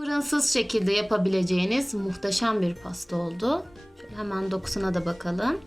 Fırınsız şekilde yapabileceğiniz muhteşem bir pasta oldu. Şöyle hemen dokusuna da bakalım.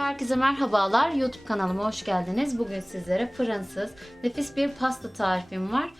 Herkese merhabalar. YouTube kanalıma hoş geldiniz. Bugün sizlere fırınsız nefis bir pasta tarifim var.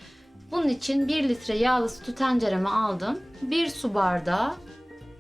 Bunun için 1 litre yağlı sütü tencereme aldım. 1 su bardağı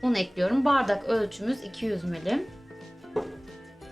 un ekliyorum. Bardak ölçümüz 200 milim.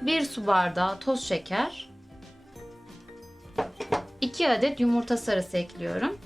1 su bardağı toz şeker. 2 adet yumurta sarısı ekliyorum.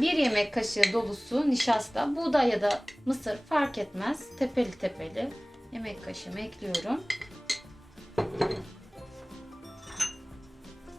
1 yemek kaşığı dolusu nişasta, buğday ya da mısır fark etmez. Tepeli tepeli yemek kaşığımı ekliyorum.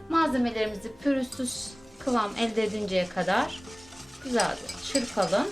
Malzemelerimizi pürüzsüz kıvam elde edinceye kadar güzelce çırpalım.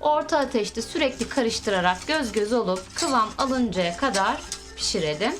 Orta ateşte sürekli karıştırarak göz göz olup kıvam alıncaya kadar pişirelim.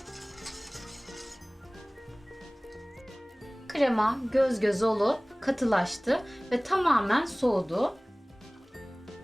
Krema göz göz olup katılaştı ve tamamen soğudu.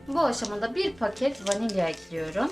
Bu aşamada bir paket vanilya ekliyorum.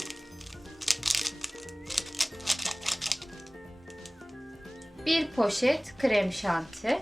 Bir poşet krem şanti.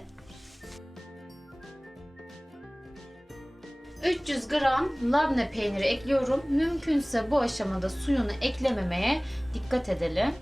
300 gram labne peyniri ekliyorum. Mümkünse bu aşamada suyunu eklememeye dikkat edelim.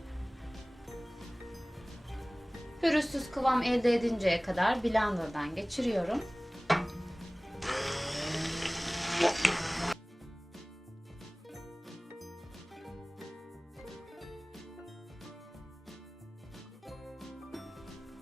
Pürüzsüz kıvam elde edinceye kadar blenderdan geçiriyorum.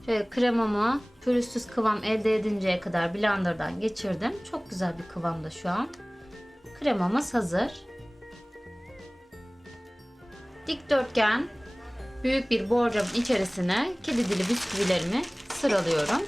Şöyle kremamı pürüzsüz kıvam elde edinceye kadar blenderdan geçirdim. Çok güzel bir kıvamda şu an. Kremamız hazır. Dikdörtgen büyük bir borcamın içerisine kedi dili bisküvilerimi sıralıyorum.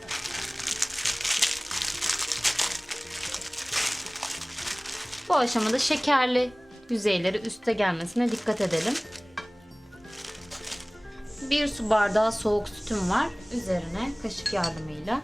Bu aşamada şekerli yüzeyleri üste gelmesine dikkat edelim. Bir su bardağı soğuk sütüm var. Üzerine kaşık yardımıyla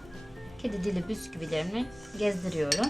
kedi dili bisküvilerimi gezdiriyorum.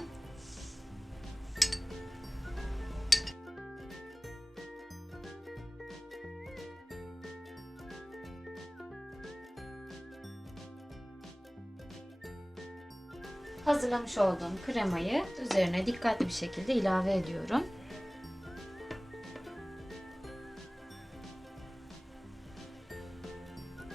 Hazırlamış olduğum kremayı üzerine dikkatli bir şekilde ilave ediyorum.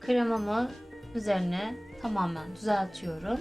Kremamı üzerine tamamen düzeltiyorum.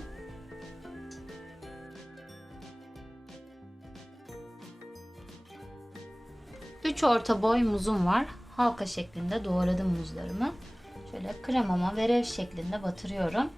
3 orta boy muzum var. Halka şeklinde doğradım muzlarımı. Şöyle kremama verev şeklinde batırıyorum.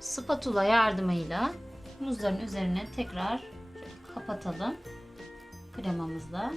Spatula yardımıyla muzların üzerine tekrar kapatalım kremamızla.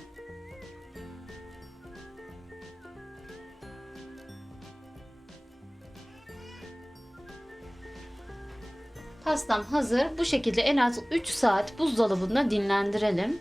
Pastam hazır. Bu şekilde en az 3 saat buzdolabında dinlendirelim.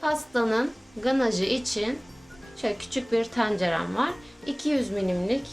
Pastanın ganajı için şöyle küçük bir tencerem var. 200 milimlik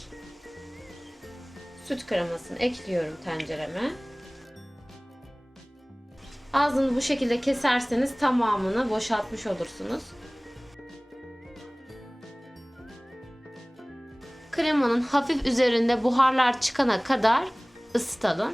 süt kremasını ekliyorum tencereme. Ağzını bu şekilde keserseniz tamamını boşaltmış olursunuz. Kremanın hafif üzerinde buharlar çıkana kadar ısıtalım.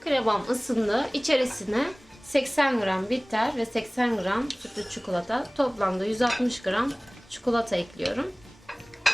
Kremam ısındı. İçerisine 80 gram bitter ve 80 gram sütlü çikolata toplamda 160 gram çikolata ekliyorum.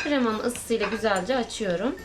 Kremanın ısısıyla güzelce açıyorum.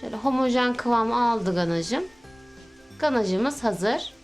Şöyle homojen kıvam aldı ganajım. Ganajımız hazır.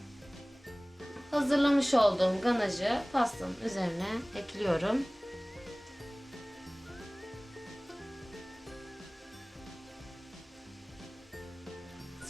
Hazırlamış olduğum ganajı pastanın üzerine ekliyorum.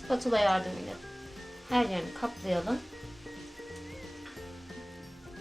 Spatula yardımıyla her yerini kaplayalım.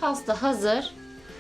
Pasta hazır.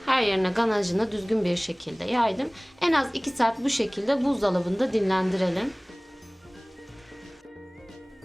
Her yerine ganajını düzgün bir şekilde yaydım. En az 2 saat bu şekilde buzdolabında dinlendirelim.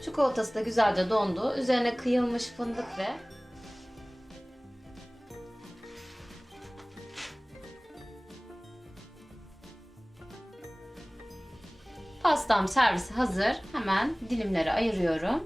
Çikolatası da güzelce dondu. Üzerine kıyılmış fındık ve pastam servisi hazır. Hemen dilimleri ayırıyorum.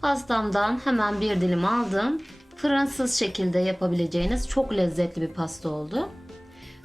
Pastamdan hemen bir dilim aldım. Fırınsız şekilde yapabileceğiniz çok lezzetli bir pasta oldu.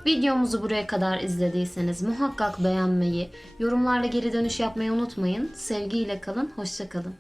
Videomuzu buraya kadar izlediyseniz muhakkak beğenmeyi, yorumlarla geri dönüş yapmayı unutmayın. Sevgiyle kalın, hoşça kalın.